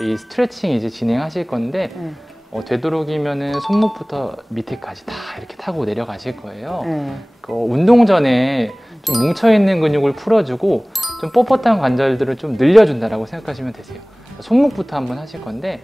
이 스트레칭 이제 진행하실 건데 네. 어, 되도록이면은 손목부터 밑에까지 다 이렇게 타고 내려가실 거예요. 네. 그 운동 전에 좀 뭉쳐 있는 근육을 풀어주고 좀 뻣뻣한 관절들을 좀 늘려준다라고 생각하시면 되세요. 손목부터 한번 하실 건데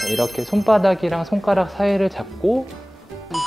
자, 이렇게 손바닥이랑 손가락 사이를 잡고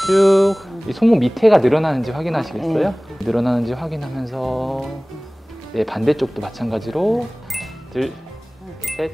쭉 이 손목 밑에가 늘어나는지 확인하시겠어요? 늘어나는지 확인하면서 네 반대쪽도 마찬가지로 둘, 셋,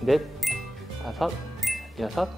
넷, 다섯, 여섯,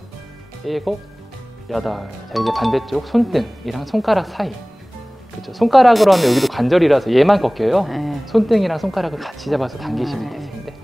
일곱, 여덟. 자 이제 반대쪽 손등이랑 손가락 사이. 그렇죠. 손가락으로 하면 여기도 관절이라서 얘만 꺾여요. 네. 손등이랑 손가락을 같이 잡아서 당기시면 네. 되는데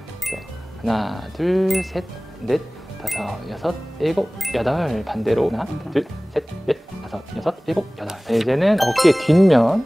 하나 둘 셋 넷 다섯 여섯 일곱 여덟 반대로 하나 둘 셋 넷 다섯 여섯 일곱 여덟 자, 이제는 어깨 뒷면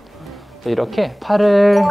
자, 이렇게 팔을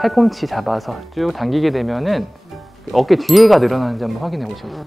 팔꿈치 잡아서 쭉 당기게 되면은 그 어깨 뒤에가 늘어나는지 한번 확인해 보시면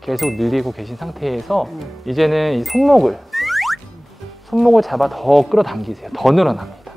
계속 늘리고 계신 상태에서 음. 이제는 이 손목을 손목을 잡아 더 끌어당기세요 더 늘어납니다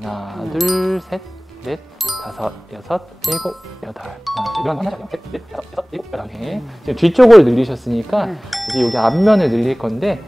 하나, 음. 둘, 셋, 넷, 다섯, 여섯, 일곱, 여덟. 하나, 이런 하나, 여덟. 개. 지금 뒤쪽을 늘리셨으니까 음. 이제 여기 앞면을 늘릴 건데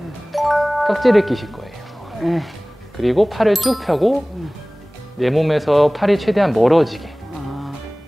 깍지를 끼실 거예요. 네. 그리고 팔을 쭉 펴고 음. 내 몸에서 팔이 최대한 멀어지게 아,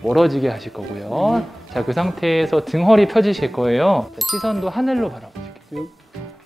멀어지게 하실 거고요. 네. 자, 그 상태에서 등허리 펴지실 거예요. 자, 시선도 하늘로 바라보실게요. 쭉.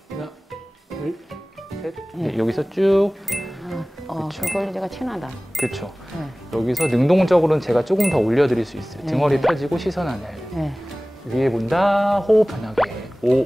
하나, 둘, 셋. 네, 여기서 쭉. 어, 그쵸. 등걸리가 친하다. 그렇죠. 네. 여기서 능동적으로는 제가 조금 더 올려드릴 수 있어요. 네. 등허리 펴지고 시선 하늘. 네. 위에 본다. 호흡 편하게. 5,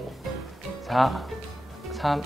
4, 3,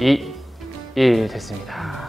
2, 1 됐습니다.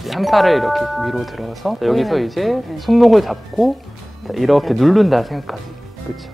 이제 한 팔을 이렇게 위로 들어서 자, 여기서 네. 이제 네. 손목을 잡고 자, 이렇게 누른다 생각하세요. 그렇죠.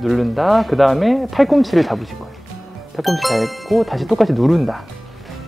누른다. 그 다음에 팔꿈치를 잡으실 거예요. 팔꿈치 잡고 다시 똑같이 누른다.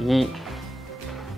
이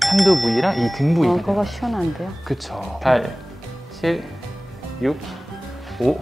삼두 부위랑 이 등 부위가 어, 그거 시원한데요? 그쵸. 8, 7, 6, 5,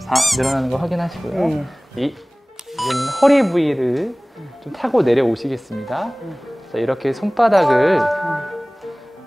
4 늘어나는 거 확인하시고요. 네. 2, 이제는 허리 부위를 좀 타고 내려오시겠습니다. 음. 자, 이렇게 손바닥을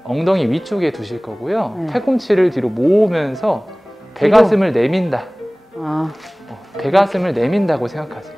엉덩이 위쪽에 두실 거고요. 음. 팔꿈치를 뒤로 모으면서 배가슴을 내민다. 아, 어, 배가슴을 내민다고 생각하세요.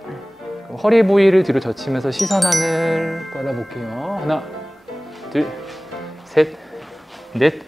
그럼 허리 부위를 뒤로 젖히면서 시선 하늘 바라볼게요. 하나, 둘, 셋, 넷,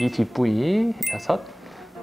이 뒷부위, 여섯,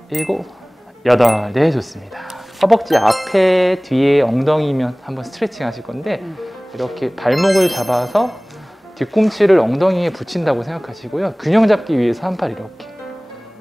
일곱, 여덟. 네, 좋습니다. 허벅지 앞에, 뒤에 엉덩이면 한번 스트레칭 하실 건데, 음. 이렇게 발목을 잡아서 뒤꿈치를 엉덩이에 붙인다고 생각하시고요. 균형 잡기 위해서 한 팔 이렇게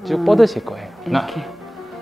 쭉 음. 뻗으실 거예요. 하나, 이렇게.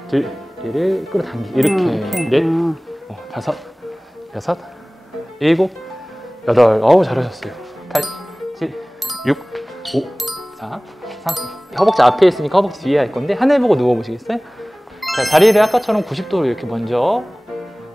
둘, 얘를 끌어당기. 이렇게. 음, 넷, 음. 어, 다섯, 여섯, 일곱, 여덟. 어우, 잘하셨어요. 8, 7, 6, 5, 4, 3. 허벅지 앞에 있으니까 허벅지 뒤에 할 건데, 하늘 보고 누워보시겠어요? 자, 다리를 아까처럼 90도로 이렇게 먼저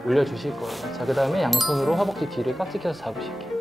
올려주실 거예요. 자, 그 다음에 양손으로 허벅지 뒤를 깍지 껴서 잡으실게요.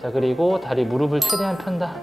자, 그리고 다리 무릎을 최대한 편다.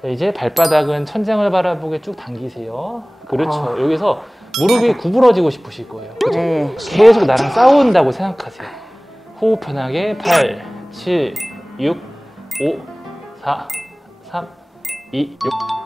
자, 이제 발바닥은 천장을 바라보게 쭉 당기세요. 그렇죠. 아. 여기서 무릎이 구부러지고 싶으실 거예요. 그렇죠? 네. 계속 나랑 싸운다고 생각하세요. 호흡 편하게 8, 7, 6, 5, 4, 3, 2,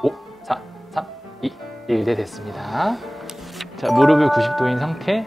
6, 5, 4, 3, 2, 1. 네, 됐습니다. 자, 무릎을 90도인 상태.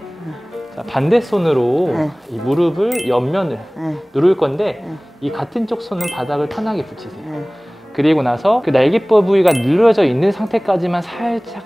자, 반대 손으로 네. 이 무릎을 옆면을 네. 누를 건데 네. 이 같은 쪽 손은 바닥을 편하게 붙이세요. 네. 그리고 나서 그 날개뼈 부위가 늘어져 있는 상태까지만 살짝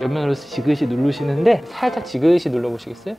옆면으로 지그시 누르시는데 살짝 지그시 눌러보시겠어요?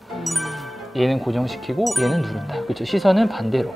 얘는 고정시키고 얘는 누른다. 그렇죠. 시선은 반대로.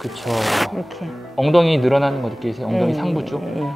그렇죠. 이렇게. 엉덩이 늘어나는 거 느끼세요? 엉덩이 예, 상부 쪽. 예, 예.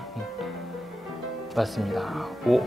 맞습니다. 5,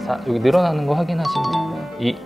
4 여기 늘어나는 거 확인하시면 네. 2,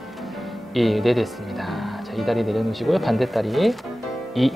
1, 네 됐습니다. 자, 이 다리 내려놓으시고요. 반대 다리 2,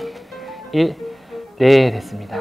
1, 네 됐습니다.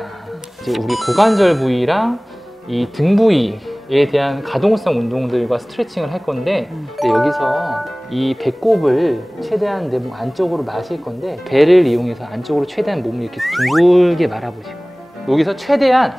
이제 우리 고관절 부위랑 이 등 부위에 대한 가동성 운동들과 스트레칭을 할 건데 음. 네, 여기서 이 배꼽을 최대한 내 몸 안쪽으로 마실 건데 배를 이용해서 안쪽으로 최대한 몸을 이렇게 둥글게 거예요. 여기서 최대한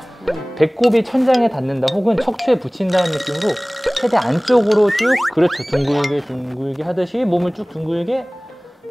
배꼽이 천장에 닿는다 혹은 척추에 붙인다는 느낌으로 최대 안쪽으로 쭉 그렇죠. 둥글게 둥글게 하듯이 몸을 쭉 둥글게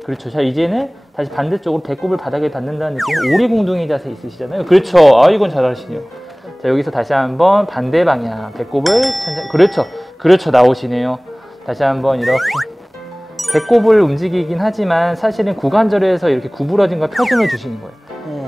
그렇죠. 자 이제는 다시 반대쪽으로 배꼽을 바닥에 닿는다는 느낌으로 오리공둥이 자세 있으시잖아요. 그렇죠. 아 이건 잘하시네요. 자 여기서 다시 한번 반대 방향 배꼽을 천장 그렇죠. 그렇죠. 나오시네요. 다시 한번 이렇게 배꼽을 움직이긴 하지만 사실은 고관절에서 이렇게 구부러진 걸 표준을 주시는 거예요.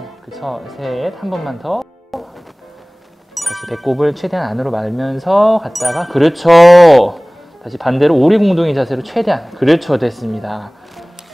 네. 그쵸. 셋. 한 번만 더. 다시 배꼽을 최대한 안으로 말면서 갔다가 그렇죠. 다시 반대로 오리 공둥이 자세로 최대한 그렇죠. 됐습니다.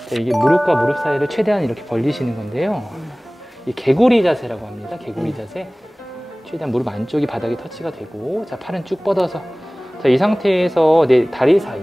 자, 이게 무릎과 무릎 사이를 최대한 이렇게 벌리시는 건데요. 이 개구리 자세라고 합니다. 개구리 자세. 최대한 무릎 안쪽이 바닥에 터치가 되고 자 팔은 쭉 뻗어서 자 이 상태에서 내 다리 사이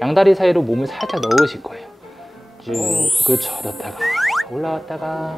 양다리 사이로 몸을 살짝 넣으실 거예요. 쭉 그렇죠. 넣었다가 올라왔다가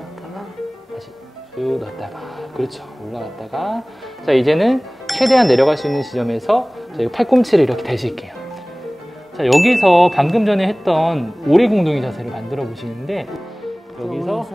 쭉 넣었다가 그렇죠. 올라갔다가. 자 이제는 최대한 내려갈 수 있는 지점에서 자, 이 팔꿈치를 이렇게 대실게요. 자 여기서 방금 전에 했던 오리공둥이 자세를 만들어 보시는데 여기서.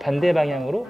반대 방향으로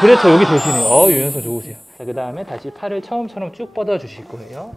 그렇죠. 여기 되시네요. 어 유연성 좋으세요. 자그 다음에 다시 팔을 처음처럼 쭉 뻗어 주실 거예요.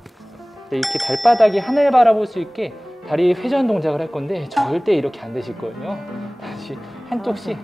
자, 이렇게 발바닥이 하늘 바라볼 수 있게 다리 회전 동작을 할 건데 절대 이렇게 안 되실 거예요. 다시 한쪽씩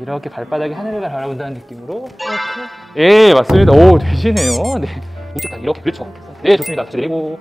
이렇게 발바닥이 하늘을 바라본다는 느낌으로. 예 맞습니다. 오 되시네요. 네. 우측 다리 이렇게 그렇죠. 네 좋습니다. 다시 내리고.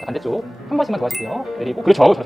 자, 반대쪽. 한 번씩만 더 하실게요. 내리고. 그렇죠. 네.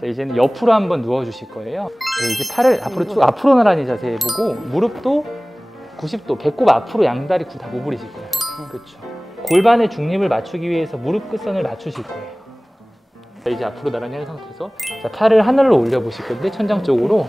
자 이제는 옆으로 한번 누워 주실 거예요. 네, 이제 팔을 앞으로 쭉 앞으로 나란히 자세 해보고 무릎도 90도 배꼽 앞으로 양다리 구- 다 구부리실 거예요. 그렇죠. 골반의 중립을 맞추기 위해서 무릎 끝선을 맞추실 거예요. 자 이제 앞으로 나란히 한 상태에서 자 팔을 하늘로 올려 보실 건데 천장 쪽으로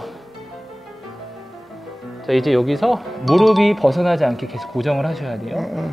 자 이제 여기서 무릎이 벗어나지 않게 계속 고정을 하셔야 돼요. 네.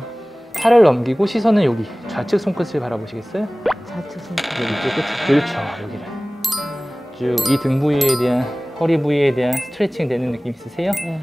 팔을 넘기고 시선은 여기 좌측 손끝을 바라보시겠어요? 좌측 손. 여기 이쪽 끝 그렇죠 여기를 쭉 이 등 부위에 대한 허리 부위에 대한 스트레칭 되는 느낌 있으세요? 네.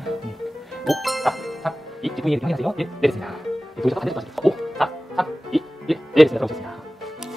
5, 4, 3, 2, 뒷부위에 확인하세요 1, 내렸습니다 이 보이셔서 반대쪽 가시죠 5, 4, 3, 2, 1, 내렸습니다 좋습니다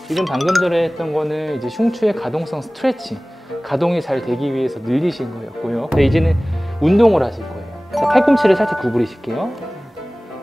지금 방금 전에 했던 거는 이제 흉추의 가동성 스트레칭 가동이 잘 되기 위해서 늘리신 거였고요 근데 이제는 운동을 하실 거예요 자, 팔꿈치를 살짝 구부리실게요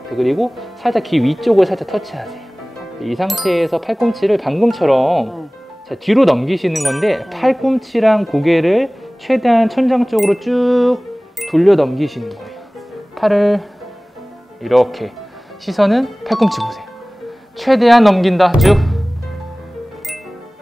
자, 그리고 살짝 귀 위쪽을 살짝 터치하세요 이 상태에서 팔꿈치를 방금처럼 네. 자, 뒤로 넘기시는 건데 팔꿈치랑 고개를 최대한 천장 쪽으로 쭉 돌려 넘기시는 거예요. 팔을 이렇게 시선은 팔꿈치 보세요. 최대한 넘긴다 쭉.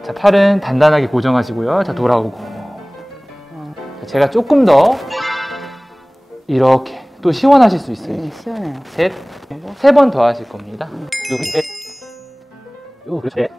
자, 팔은 단단하게 고정하시고요. 자, 돌아오고. 자, 제가 조금 더 이렇게 또 시원하실 수 있어요. 네, 시원해요. 셋, 세 번 더 하실 겁니다. 요, 셋, 요, 셋,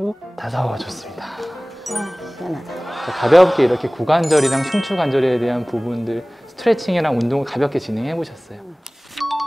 요, 다섯, 좋습니다. 아, 시원하다. 자, 가볍게 이렇게 구관절이랑 흉추 관절에 대한 부분들 스트레칭이랑 운동을 가볍게 진행해 보셨어요.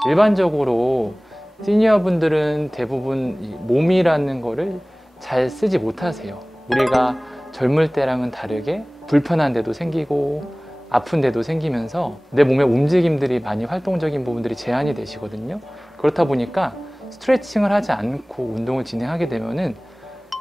일반적으로 시니어 분들은 대부분 이 몸이라는 거를 잘 쓰지 못하세요. 우리가 젊을 때랑은 다르게 불편한 데도 생기고 아픈 데도 생기면서 내 몸의 움직임들이 많이 활동적인 부분들이 제한이 되시거든요. 그렇다 보니까 스트레칭을 하지 않고 운동을 진행하게 되면은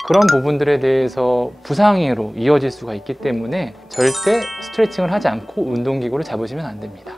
그런 부분들에 대해서 부상으로 이어질 수가 있기 때문에 절대 스트레칭을 하지 않고 운동기구를 잡으시면 안 됩니다.